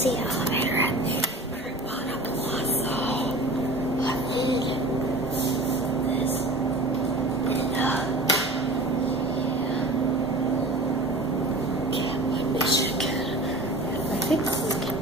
is the elevator at Ramada Plaza.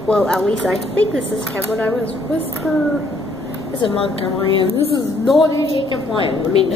Well, at least I think this is Kentwood. I was her. This is Montgomery, and this is not ADA compliant. I mean,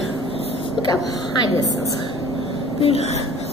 look how high this is. I mean,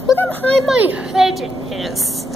look how high my head is.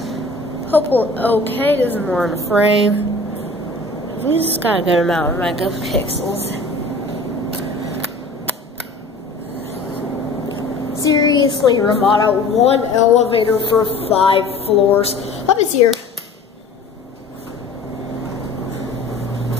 Hopefully, okay, more in the frame. We just got a good amount of megapixels. Seriously, Ramada, one elevator for five floors. Up is here. This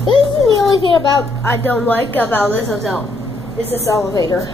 is the only thing about I don't like about this hotel. Is this elevator.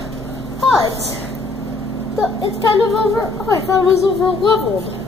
But the, it's kind of over oh I thought it was over leveled.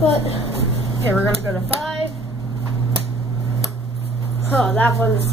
But okay, we're gonna go to five. Huh, that one's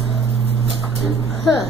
huh.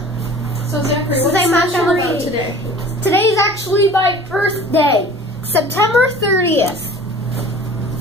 So Zachary, So what's they match about today? Today's actually my birthday, September 30th.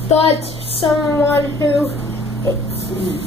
But someone who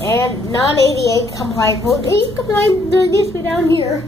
and non-ADA compliant, well, 8 compliant needs to be down here.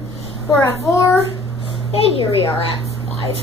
We're at 4, and here we are at 5.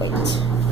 Wait.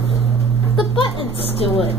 Button's still it.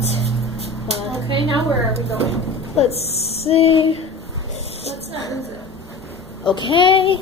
Uh, Okay, now where are we going? let's see. Let's not lose it. Okay.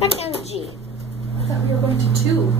Back down to G. I thought we were going to two.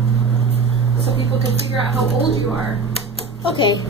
So people can figure out how old you are. Okay.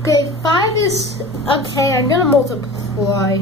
Okay, five is okay. I'm gonna multiply.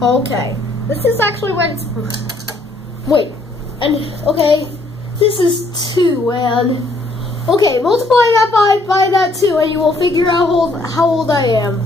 Okay, this is actually what it's. Wait, and okay, this is two, and okay, multiply that by by that two, and you will figure out how old, how old I am.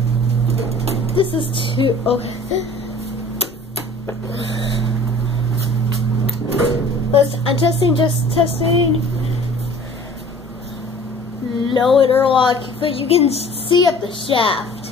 This is two. Okay. Let's. I'm testing. Just testing. No interlock, but you can see up the shaft.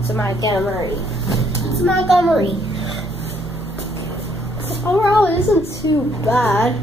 It's Montgomery. It's Montgomery. Overall, it isn't too bad.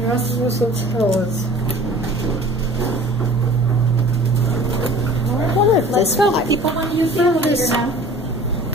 The rest of this hotel is. I wonder if Let's this go. one- People want to use the elevator now.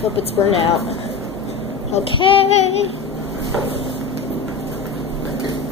Hope it's burnt out. Okay.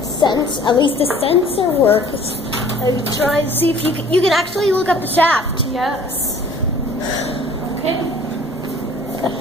Sense, at least the sensor works. I try and see if you can, you can actually look up the shaft. Yes. Okay. Okay.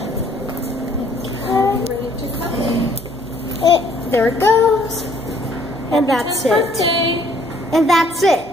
Ready to cut. It, there it goes. And that's it. And that's it.